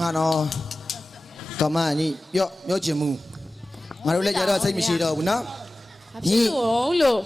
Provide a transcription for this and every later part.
ငါတော့ကမညီပြော့ပြော့ချင်မှုငါတို့လည်းကြတော့စိတ်မရှိတော့ဘူးနော်ဘာဖြစ်လို့လို့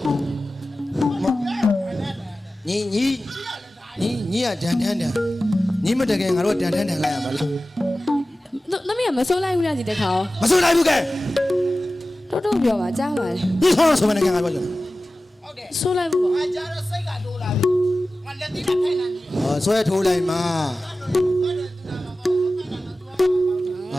ညီညီညီညီကဒန်ဒန်ဒန်ညီမတကယ်ငါတို့ဒန်ဒန်ဒန်လိုက်ရပါလားသမီးကမစိုးလိုက်ဘူးလားဒီတစ်ခါမစိုးနိုင်ဘူးကဲတော်တော်ပြောပါကြားပါလေဒီဆောင်းဆိုမနေငါပြောကြစိုးလိုက်ဘူးပေါ့ငါကြတော့စိတ်ကတိုးလာပြီငါလက်သေးနဲ့ဖိုင်နေတယ်ဟောဆွဲထိုးလိုက်မှာအာ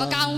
မကောင်း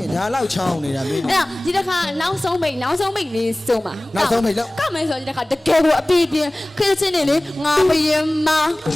ဒီဒါလောက်ချောင်းနေတာမင်းအဲ့ဒါဒီတစ်ခါနောက်ဆုံးမိတ်နောက်ဆုံးမိတ်လေးစုံပါနောက်ဆုံးမိတ်လို့ကမယ်ဆိုဒီတစ်ခါတကယ်ကိုအပြည့်ပြင်းခရစ်ချင်းနေလေငါဘယင်မ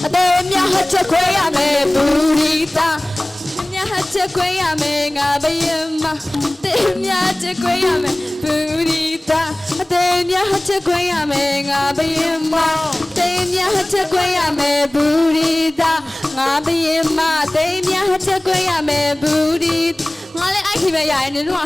အသေးမြတ်ဟချက်ခွဲရမယ်ဘူရီတာမြတ်ဟချက်ခွဲရမယ်ငါဘယင်မတေမြတ်ချက်ခွဲရမယ်ဘူရီတာအသေးမြတ်ဟချက်ခွဲရမယ်ငါဘယင်မတေမြတ်ဟချက်ခွဲရမယ်ဘူရီတာ ငါဘယင်မတေမြတ်ဟချက်ခွဲရမယ်ဘူရီငါလည်းအိုက်ခီပဲရရင်နင်တို့က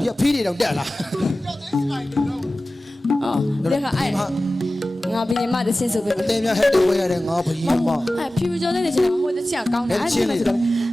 ဒီဖီးတွေတော့တက်လာအော်ဒီခါအဲ့ငါဘယင်မတဆင်းဆိုပေးမယ်တင်မြဟက်တွေဝဲရတဲ့ငါဘကြီးမအဲ့ဖြူဖြူကျော်တဲ့ချင်ဟိုတစ်ချက်ကောင်းတယ်အဲ့ချင်းလေး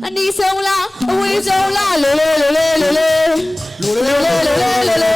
အနီးဆုံးလားအဝေးဆုံးလားလိုလိုလိုလိုလိုလိုလိုလေလိုလေလိုလေ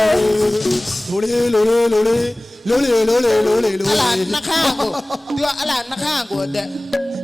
လိုလေလိုလေလိုလေ လိုလေလိုလေလိုလေလိုလေလိုအလားလေနှခမ်းကိုသူကအလားနှခမ်းကိုတဲ့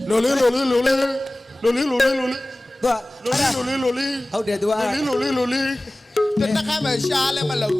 လိုလေးလိုလေးလိုလေးလိုလေးလိုလေးလိုလေးသူကလိုလေးလိုလေးလိုလေးဟုတ်တယ်သူကလိုလေးလိုလေးလိုလေးတဲ့နှခမ်းမဲ့ရှားလည်းမလုပ်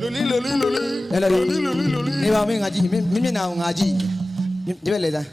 လိုလေးလိုလေးလိုလေးလဲလဲလိုလေးလိုလေးလိုလေးနေပါမင်းငါကြည့်မင်းမျက်နှာကိုငါကြည့်ဒီဘက်လေစမ်း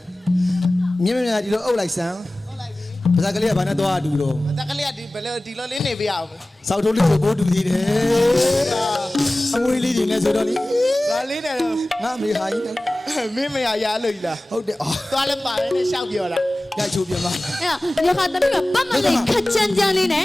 မြင်မြင်ဒီလိုအုပ်လိုက်စမ်းပါဇာကလေးကဘာနဲ့တော့အတူတော့တက်ကလေးကဒီဘယ်လိုဒီလိုလေးနေပြရအောင်စောက်ထိုးလေးကိုဘိုးတူသေးတယ်အမွေလေးတွေနဲ့ဆိုတော့လေဒါ လေးနဲ့တော့ငါမေဟာကြီးနဲ့မင်းမရရလို့လားဟုတ်တယ်အော်သွားလည်းပါတယ်နဲ့ရှောက်ပြောတာညချိုးပြန်ပါအဲ့ဒါရခသမီးကပတ်မလေးခက်ချမ်းချမ်းလေးနဲ့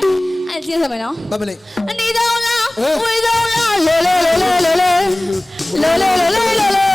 အဲ့ကျင်းစမယ်နော်ပတ်မလေးအနေတော်လားဝေတော်လားလေလေလေလေလေလေလေလေလေလေလေ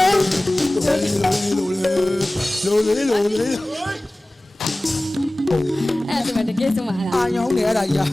လိုလေလိုလေအဲ့ဒါမှတကယ်ဆုံးမလားအာညောင်းနေရတာကြီးလား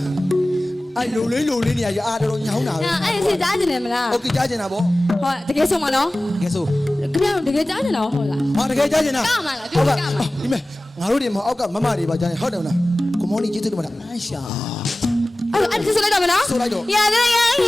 အဲ့လိုလေးလိုလေးနေရာကြီးအာတော်ညောင်းတာပဲအဲ့အဲ့စီကြားကျင်တယ်မလားဟုတ်ကဲ့ကြားကျင်တာဗော ဟောတကယ်ဆုံးပါနော်ကဲဆိုခင်ဗျားတို့တကယ်ကြားကျင်တော့ဟုတ်လားဟာတကယ်ကြားကျင်တာကမှလားဒီကမှဒီမဲ့ငါတို့တွေမအောက်ကမမတွေပါကြားရင်ဟုတ်တယ်မလားကိုမောင်ကြီးကျေးဇူးတင်ပါတယ်အရှာအဲ့အဲ့ဒီဆိုလိုက်တော့မနော်ဆိုလိုက်တော့ရရရရ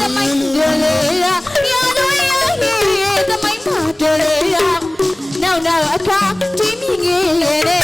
တမိုင်းကြလေရရရရရတမိုင်းမှာကြလေရနောက်နောက်အခါချင်းမိငယ်လေ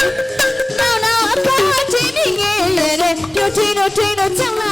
နောက်နောက်အခါချင်းမိငယ်လေပြချင်းတို့ချင်းတို့ချောင်းလာ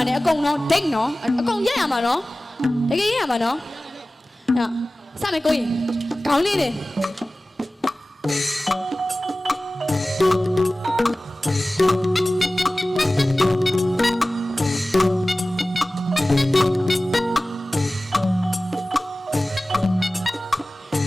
က break ဆိုတာနဲ့အကုန်လုံး date နော်အကုန်ရက်ရမှာနော်တကယ်ရက်ရမှာနော်ဟာစမယ်ကိုရင်ခေါင်းလေးတွေ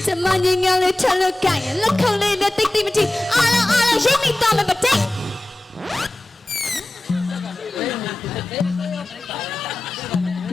ကျမငငယ်လေးထလို့ကိုင်လက်ခုံလေးနဲ့တိတ်တိတ်မတိအားလုံးအားလုံးရိတ်မိတော့မယ်မတိတ်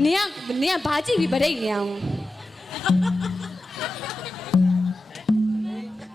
နင်ကနင်ကဘာကြည့်ပြီးဗရိတ်နေအောင်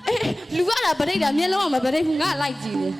အေးလူကလာဗရိတ်တာမျက်လုံးကမဗရိတ်ဘူးငါလိုက်ကြည့်တယ်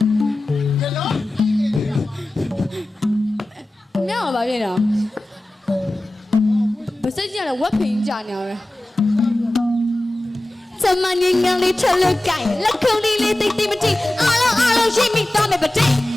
မြောက်ပါပြည့်တော့ဗစိတ်ကြီးကလည်းဝက်ဖိန်ကြာနေရတယ်စမငငယ်လေးထလို့ကိုင်လက်ခုံလေးလေးတိတ်တိတ်မတိအားလုံးအားလုံးရှိမိတော့မယ်ဗတိတ်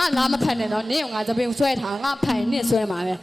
ငါလာမဖန်နဲ့တော့နင့်ကငါသပင်ဆွဲထားငါဖန်နင့်ဆွဲမှာပဲ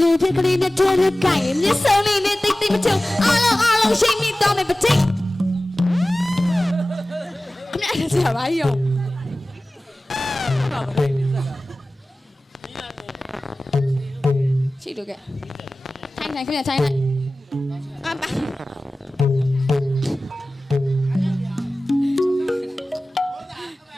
လေပြကလေးနဲ့တွဲရကိုင်မြစ်စုံလေးနဲ့တိတ်တိတ်မချုံအားလုံးအားလုံးရှိမိတော့မယ်ပတိတ်အမေအဲ့ဒါပါရောရှိတော့ကဲထို င်ထိုင်ခင်ဗျထိုင်ထိုင်အပါ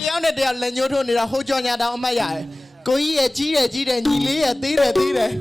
တယောက်နဲ့တယောက်လက်ညှိုးထိုးနေတာဟိုကြော်ညာတောင်အမှတ်ရတယ်ကိုကြီးရဲ့ကြီးတယ်ကြီးတယ်ညီလေးရဲ့သေးတယ်သေးတယ်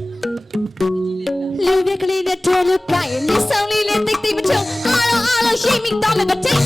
လူပြကလေးနဲ့တွဲလို့ကိုင်းမျက်စုံလေးနဲ့တိတ်တိတ်မချုံအားလုံးအားလုံးရှိမိတော့မယ်မတိတ်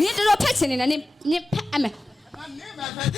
နင်တော်တော်ဖက်ချင်နေတာနင်နင်ဖက်အမယ်နေမှာဖက်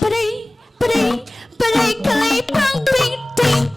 Pretty, pretty, pretty, clay, punk, pink, pink.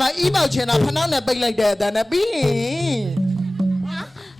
မှာအီးပေါက်ချင်တာဖနှောင်းနဲ့ပိတ်လိုက်တဲ့အတန်းနဲ့ပြီးရင်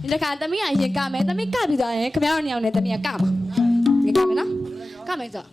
ဒီတစ်ခါသမီးကရင်ကမယ်သမီးကပြီးသွားရင်ခင်ဗျားတို့နှစ်ယောက်နဲ့သမီးကကမှာငါကမယ်နော်ကမယ်ဆို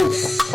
လူ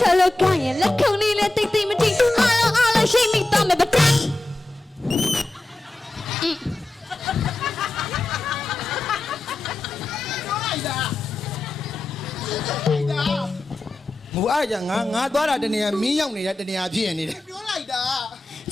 ထလို့ကိုင်းရင်လက်ခုံလေးနဲ့တိတ်တိတ်မတိအားလုံးအားလုံးရှိမိတော့မယ်ပတန်းမူအားကြငါငါသွားတာတနေရာမင်းရောက်နေတဲ့တနေရာဖြစ်နေတယ်ပြောလိုက်တာ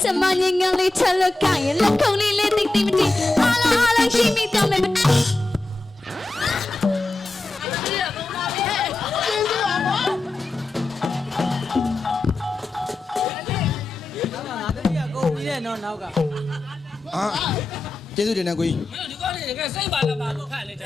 စမငငယ်လေးထလို့ကိုင်းရင်လက်ခုံလေးနဲ့တိတ်တိတ်မတိအားလုံးအားလုံးရှိမိတော့မယ်ပတန်း အာကျေးဇူးတင်တယ်ကိုကြီး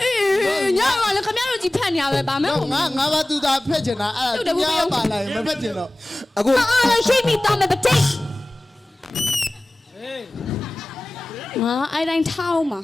အေးညကလည်းခမရတို့ကြီးဖက်နေရပဲဗာမဲတော့ငါငါဘာသူသာဖက်ချင်တာအဲ့ဒါသူများပါလာရင်မဖက်ချင်တော့အခုအားလုံးရှိမိတော့မယ်ပတိတ်ငါအိုင်တိုင်းထောင်းမှာ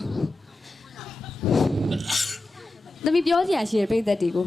သမီးပြောစရာရှိရပြိသက်တီကို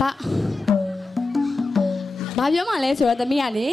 ဘာဘာပြောမှလဲဆိုတော့သမီးကလေ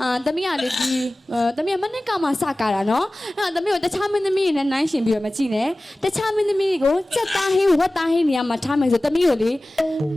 အာသမီးကလေဒီအာသမီးကမနစ်ကမှစကားတာနော်အဲ့တော့သမီးကိုတခြားမင်းသမီးတွေနဲ့နှိုင်းရှင်ပြီးတော့မကြည့်နဲ့တခြားမင်းသမီးတွေကိုစက်သားဟင်းဝက်သားဟင်းနေရာမှာထားမယ်ဆိုသမီးကိုလေ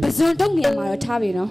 ပဇွန်တုံးနေရာမှာတော့ထားပြီနော်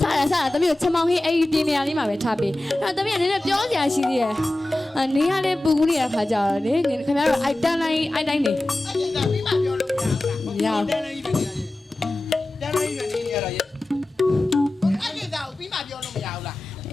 စားရစားရတမီးကိုချက်မောင်းဟင်းအဲ့ဒီပြင်နေရာလေးမှာပဲထားပေးအဲ့တော့တမီးကနည်းနည်းပြောစရာရှိသေးတယ်အနေရလေးပူကူးနေတဲ့ခါကြတော့လေခင်ဗျားတို့အိုက်တန်တိုင်းအိုက်တိုင်းနေအဲ့ဒါပြီးမှပြောလို့မရဘူးလားမရဘူး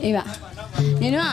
အေးပါနင်တို့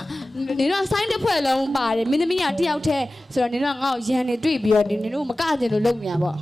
ကနင်တို့ကဆိုင်းတစ်ဖွဲ့လုံးပါတယ်မင်းသမီးကတယောက်တည်းဆိုတော့နင်တို့ကငါ့ကိုရန်နေတွေ့ပြီးတော့နင်တို့မကကြင်လို့လုပ်နေရပေါ့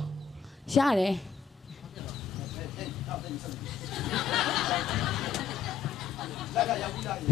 ရတယ်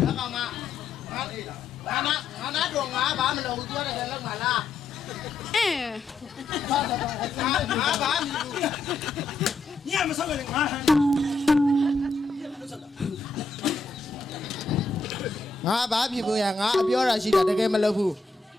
ငါကောင်ကငါငါနာငါနာတော့ငါဘာမလုပ်ဘူးပြောတယ်လည်းလောက်မှာလားအင်းငါငါဘာမလုပ်ဘူးညမဆောက်ရငါဟန် ငါဘာဖြစ်ဘူးရငါအပြောတာရှိတာတကယ်မလုပ်ဘူး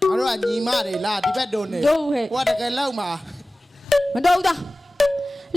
ငါတို့ကညီမတွေလားဒီဘက်တို့နေတို့ဟဲ့ ဟိုကတကယ်လောက်မှာမတော်ဘူးသား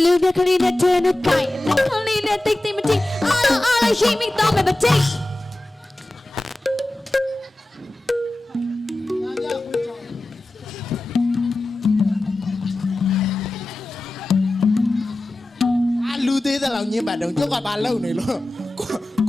လူပြကလေးနဲ့တွဲလို့ကိုင်းလက်ကလေးနဲ့တိတ်တိတ်မတိအားလုံးအားလုံးရှိမိတော့မယ်ပတိတ်အလူသေးတဲ့လောက်ညစ်ပတ်တော့ကျုပ်ကဘာလုပ်နေလို့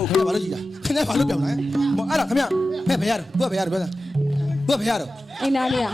ဟုတ်ခင်ဗျာဘာလို့ကြည့်တာခင်ဗျာဘာလို့ပြောင်းလဲမအဲ့ဒါခင်ဗျာဖဲဖဲရတော့သူကဖဲရတော့ပြောတာသူကဖဲရတော့အိမ်သားလေးอ่ะ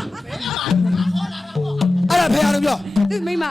အဲ့ဒါဖဲရတော့ပြောသူမိမ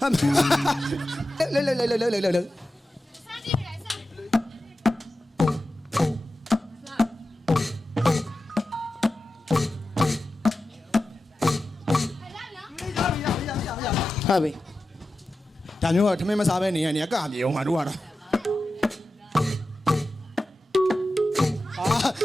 ဟမ်လေလေလေလေလေလေလေဟုတ်ပြီဒါမျိုးကထမင်းမစားပဲနေရနေကပြေအောင်ငါတို့ကတော့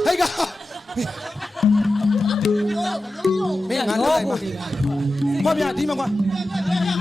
ဟိတ်ကမင်းငါတို့လိုက်မှာကွာဗျာဒီမှာကွာ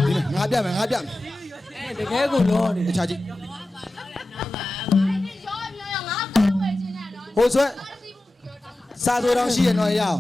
ဒီမှာငါပြမယ်ငါပြမယ်တကယ်ကိုလောနေတခြားကြည့်ဟိုဆွဲစားတော်တော်ရှိရတော့ရအောင်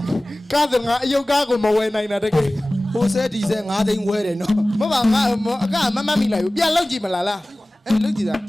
ကားစငါအယုတ်ကားကိုမဝယ်နိုင်တာတကယ်ဟိုဆဲဒီဆဲ9သိန်းဝဲတယ်နော်မဟုတ်ပါငါမအကမမတ်မိလိုက်ဘူးပြန်လောက်ကြည့်မလားလားအဲလောက်ကြည့်သား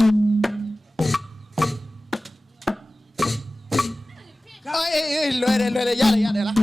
အေးအေးလွယ်တယ်လွယ်တယ်ရတယ်ရတယ်လား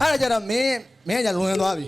အဲ့ဒါကြတော့မင်းမင်းကကြလွန်သွားပြီ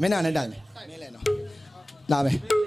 မင်းနာနဲ့တိုင်မယ်မင်းလည်းနော်လာမယ်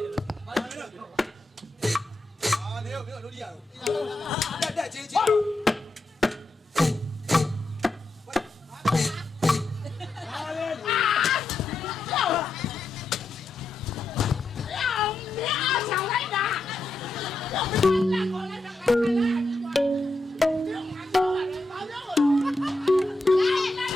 တက်ချင်းချင်း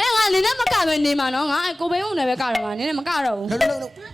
အဲငါနေနဲ့မကပဲနေမှာနော်ငါကိုဘိန်းုံနဲ့ပဲကတော့မှာနေနဲ့မကတော့ဘူးလှုပ်လှုပ်လှု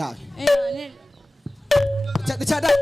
ရပြီ အေးနေ ချက်တစ်ချက်တက်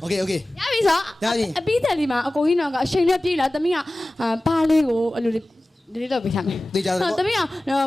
โอเคโอเค ရပြီဆို ရပြီ အပြီးသက်လေးမှာအကိုကြီးတော့ကအချိန်နဲ့ပြေးလာတမီးကအာပါလေးကိုအဲ့လိုလေးဒီတော့ပေးထားမယ် သိကြတယ် တမီးက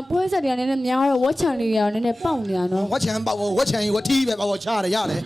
ပွဲဆက်တွေကလည်းနည်းနည်းများတော့ဝက်ချန်လေးရောနည်းနည်းပေါက်နေတာနော် ဝက်ချန်ပေါ့ဝက်ချန်ဝက်ထီးပဲပေါ့ချရတယ်ရတယ်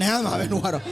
နမ်းပါပဲနှုတ်ကတော့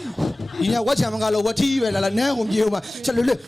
ဒီညဝက်ချန်မကလို့ဝက်ထီးပဲလာလာနမ်းကုန်ပြေဦးမှာချက်လွတ်လွတ်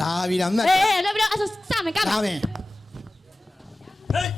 လာပြီလားမှတ်အေးအေးတော့ပြီးတော့အဆစမယ်ကလာမယ်မယ်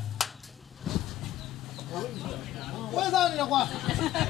ဝဲစားနေတော့ကွာ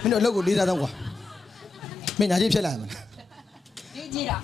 မင်းတို့အလုပ်ကိုလေးစားတော့ကွာမင်းညာကြီးဖြစ်လာမှာကြီးကြီးတာ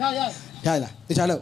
ရရရလားတခြားလို့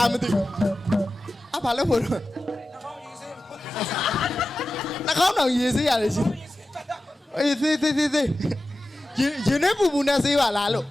လားမသိဘူးအဘာလို့ဖို့တော့နှာခေါင်းတောင်ရေစေးရတယ်ရှင်အေးသေးသေးသေးသေးရင်ရင်နဲ့ပူပူနဲ့စေးပါလားလို့